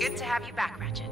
Good to have you back, Ratchet.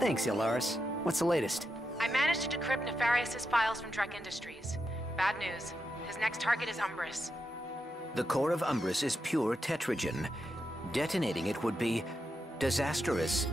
Thanks, Elaris. What's the latest? I managed to decrypt Nefarious' files from Drek Industries. Bad news. His next target is Umbris. The core of Umbris is pure tetragen. Detonating it would be disastrous.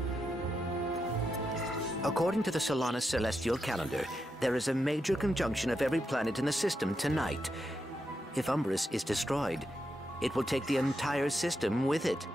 According to the Solanus celestial calendar, there is a major conjunction of every planet in the system tonight. If Umbris is destroyed, it will take the entire system with it.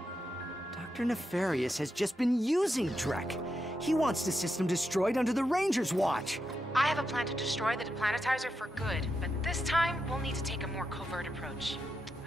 Dr. Nefarious has just been using Drek. He wants the system destroyed under the Ranger's watch. I have a plan to destroy the deplanetizer for good, but this time we'll need to take a more covert approach.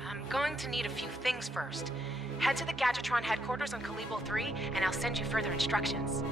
I'm going to need a few things first. Head to the Gadgetron headquarters on Kalebo 3, and I'll send you further instructions.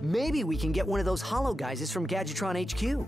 Maybe we can get one of those Hologuises from Gadgetron HQ.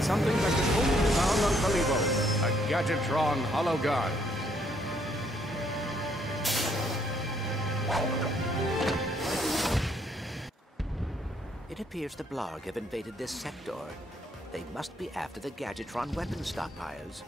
Duo needed something that could only be found on Kalebo, a Gadgetron Hologuise. It appears the Blarg have invaded this sector. They must be after the Gadgetron weapon stockpiles.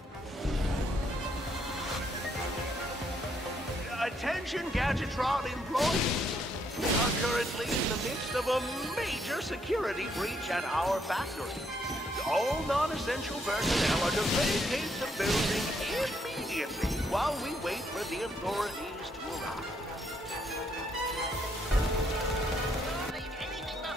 Attention Gadgetron employees! We are currently in the midst of a major security breach at our factory. All non-essential personnel are to vacate the building immediately while we wait for the authorities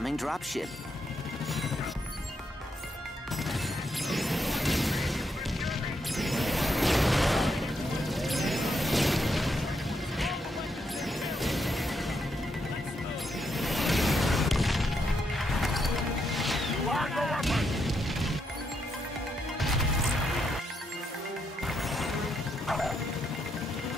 Incoming dropship.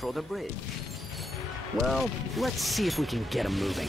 Control the bridge. Well, let's see if we can get him moving.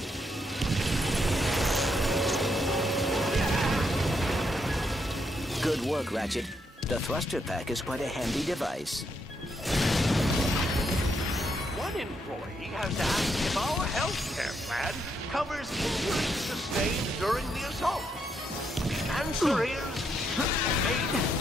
Good work, Ratchet. The thruster pack is quite a handy device. One employee has asked if our health care plan covers injuries sustained during the assault. The answer is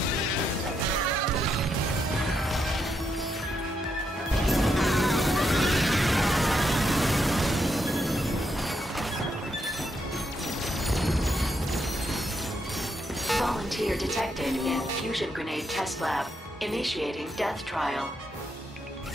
detected in fusion grenade test lab. Initiating death trial.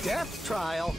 Death trial?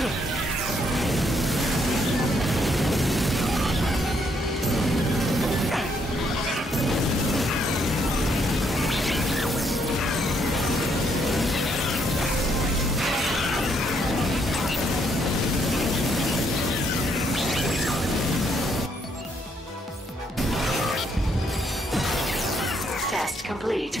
Test complete.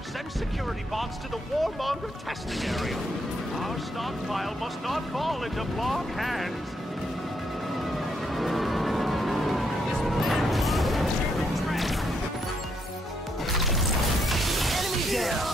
Send security bots to the Warmonger testing area. Our stockpile must not fall into Blarg hands. Enemy down!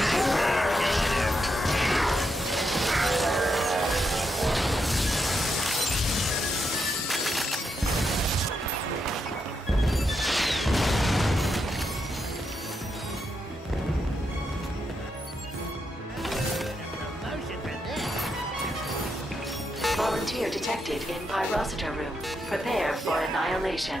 Prepare for annihilation.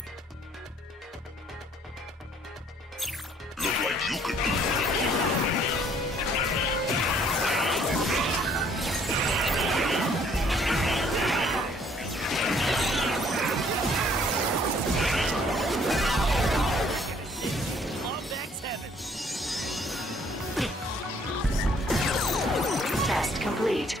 Complete.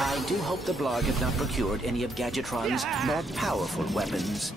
I do hope the Blarg have not procured any of Gadgetron's more powerful weapons.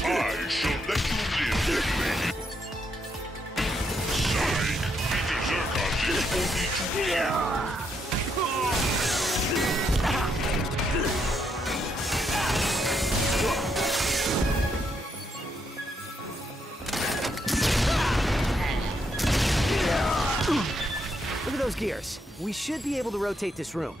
Those gears. We should be able to rotate this room.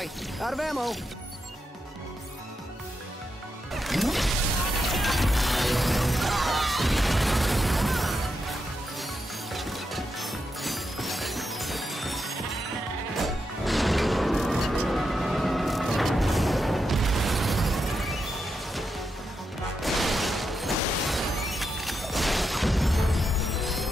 Boy, out of ammo.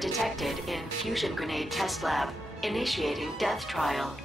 Detected in fusion grenade test lab. Initiating death trial.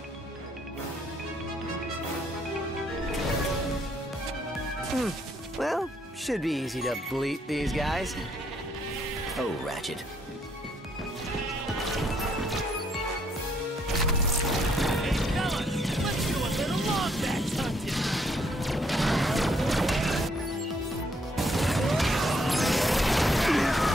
Hmm. Well, should be easy to bleep these guys. Oh, Ratchet.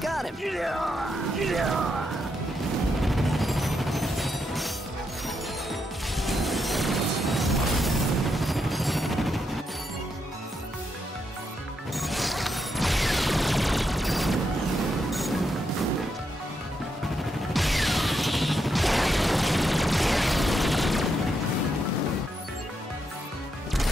Got him.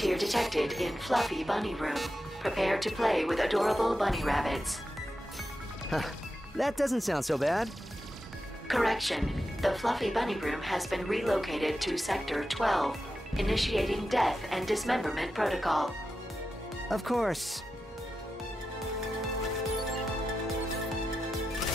Volunteer detected in Fluffy Bunny Room. Prepare to play with adorable bunny rabbits. Huh. That doesn't sound so bad. Correction. The Fluffy Bunny Room has been relocated to Sector 12, initiating death and dismemberment protocol. Of course.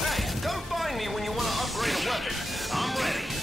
Hey, come find me when you want to upgrade a weapon. I'm ready.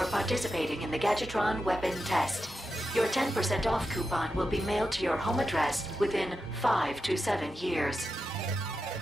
For participating in the Gadgetron weapon test. Your 10% off coupon will be mailed to your home address within 5 to 7 years.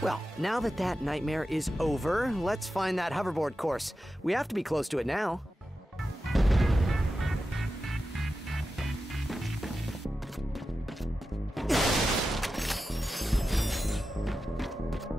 Well, now that that nightmare is over, let's find that hoverboard course. We have to be close to it now.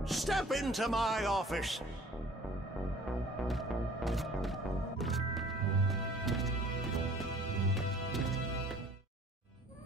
Step into my office.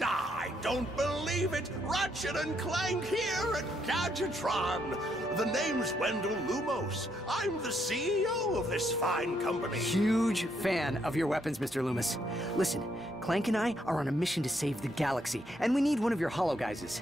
I don't believe it! Ratchet and Clank here at Gadgetron! The name's Wendell Lumos. I'm the CEO of this fine company. Huge fan of your weapons, Mr. Loomis. Listen, Clank and I are on a mission to save the galaxy, and we need one of your Hologuises.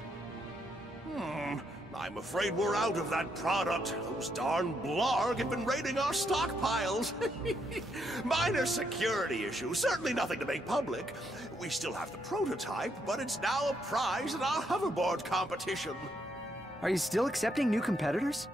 I'm afraid we're out of that product. Those darn Blarg have been raiding our stockpiles. Minor security issue, certainly nothing to make public. We still have the prototype, but it's now a prize in our hoverboard competition. Are you still accepting new competitors?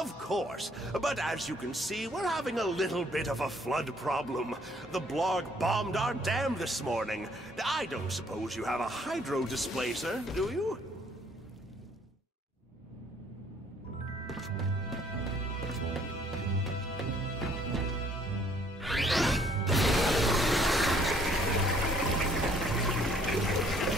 Of course, but as you can see, we're having a little bit of a flood problem. The Blarg bombed our dam this morning. I don't suppose you have a Hydrodisplacer, do you?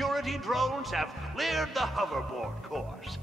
Security drones have cleared the hoverboard course.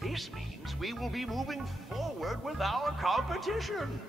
This means we will be moving forward with our competition.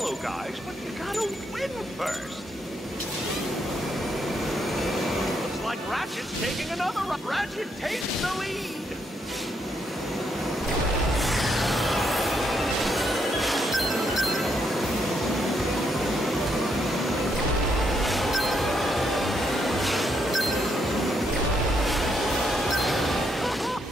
You this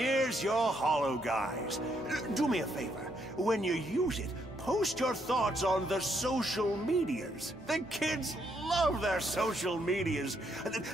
Here's your Hologuise. Do me a favor. When you use it, post your thoughts on the social medias. The kids love their social medias.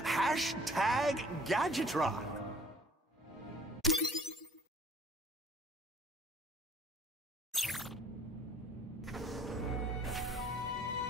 Hashtag Gadgetron.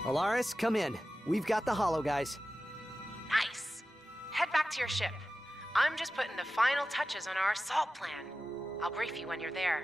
Elaris, come in. We've got the Hologuise. Nice. Head back to your ship. I'm just putting the final touches on our assault plan. I'll brief you when you're there.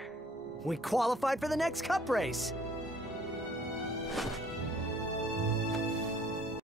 We qualified for the next cup race.